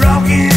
rocking.